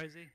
crazy?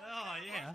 Oh, yeah.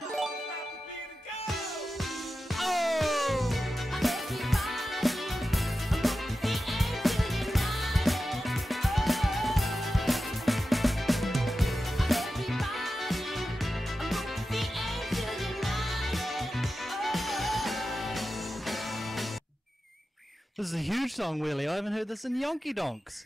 This is a huge song, Willie. I haven't heard this in Yonky Donks.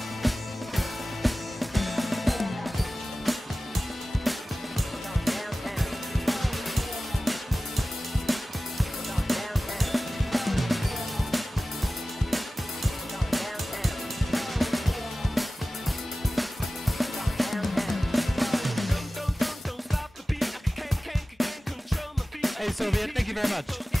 Hey, Soviet, thank you very much.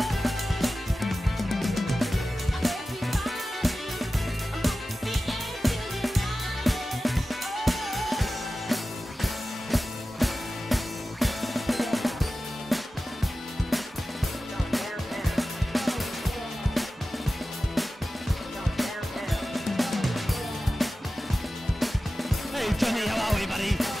Johnny, how are we, buddy?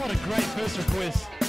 What a great first request.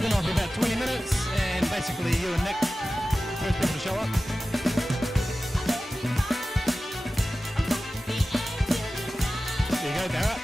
Then I'll be about 20 minutes, and basically you and Nick, first people to show up. There you go, Barrett.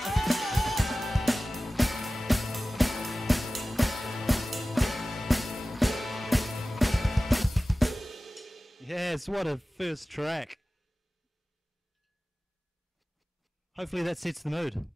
Yes, what a first track. Hopefully that sets the mood.